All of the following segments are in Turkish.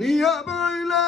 Niye böyle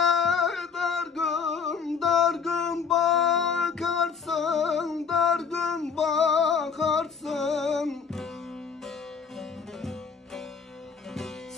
dargın dargın bakarsın dargın bakarsın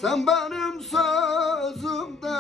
Sen benim sözümde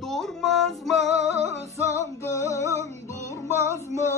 durmaz mı sandın durmaz mı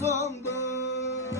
sandın?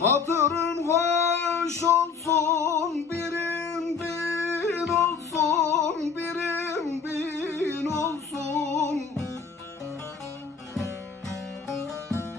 Hatırın hoş olsun birim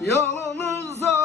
Yalnızca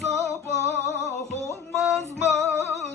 sabah olmaz mı?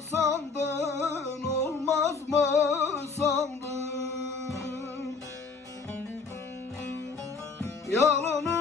Sandın olmaz mı? Sandın. Yalnızca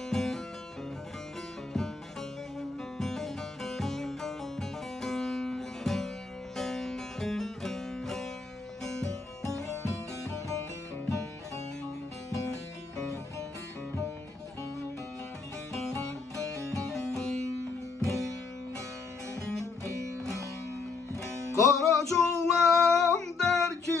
Karacoğlan der ki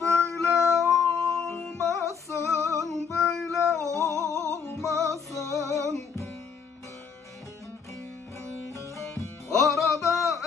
böyle olmasın, böyle olmasın. Arada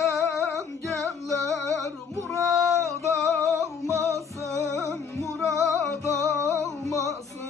engeller murad almasın, murad almasın.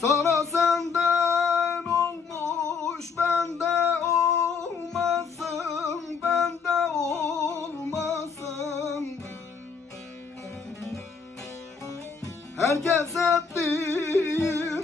Sana senden Herkese bir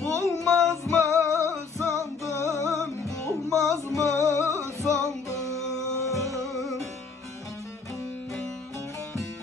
bulmaz mı sandın Bulmaz mı sandın?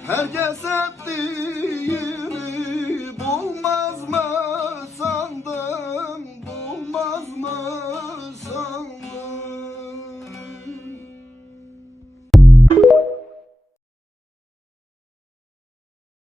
Herkese bir bulmaz mı